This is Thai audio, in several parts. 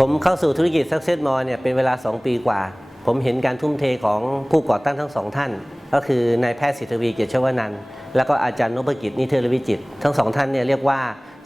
ผมเข้าสู่ธุรกิจ Success More เนี่ยเป็นเวลา 2 ปีกว่า ผมเห็นการทุ่มเทของผู้ก่อตั้งทั้งสองท่าน ก็คือนายแพทย์สิทธวีเกียรติชวนันท์แล้วก็อาจารย์นพกิจนิเทศวิจิต ทั้งสองท่านเนี่ยเรียกว่า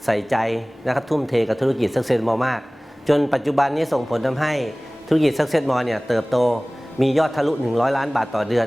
ใส่ใจนะครับทุ่มเทกับธุรกิจ Success More มาก จนปัจจุบันนี้ส่งผลทำให้ธุรกิจ Success More เนี่ยเติบโตมียอดทะลุ 100 ล้านบาทต่อเดือน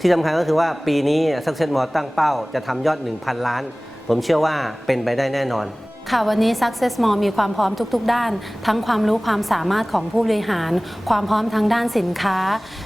ที่สำคัญก็คือว่าปีนี้ Success More ตั้งเป้าจะทำยอด 1,000 ล้าน ผมเชื่อว่าเป็นไปได้แน่นอน ค่ะวันนี้ Success Mall มีความพร้อมทุก ๆ ด้าน ทั้งความรู้ความสามารถของผู้บริหาร ความพร้อมทางด้านสินค้า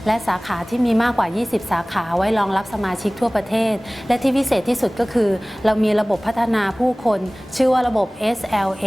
และสาขาที่มีมากกว่า 20 สาขาไว้รองรับสมาชิกทั่วประเทศ และที่พิเศษที่สุดก็คือ เรามีระบบพัฒนาผู้คน ชื่อว่าระบบ SLA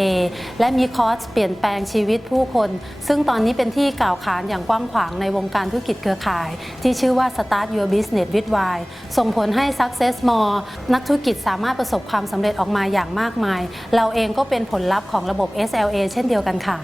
และมีคอร์สเปลี่ยนแปลงชีวิตผู้คน ซึ่งตอนนี้เป็นที่กล่าวขานอย่างกว้างขวางในวงการธุรกิจเครือข่าย ที่ชื่อว่า Start Your Business with Why ส่งผลให้ Success Mall นักธุรกิจสามารถประสบความสำเร็จออกมาอย่างมากมาย เราเองก็เป็นผลลัพธ์ของระบบ SLA เช่นเดียวกันค่ะ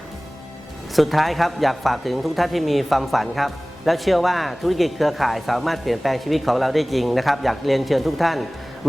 สุดท้ายครับอยากฝากถึงทุกท่านที่มีความฝันครับ แล้วเชื่อว่าธุรกิจเครือข่ายสามารถเปลี่ยนแปลงชีวิตของเราได้จริงนะครับอยากเรียนเชิญทุกท่าน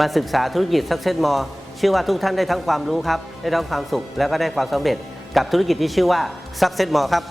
มาศึกษาธุรกิจ Success More เชื่อว่าทุกท่านได้ทั้งความรู้ครับได้ทั้งความสุข แล้วก็ได้ความสำเร็จ กับธุรกิจที่ชื่อว่า Success More ครับ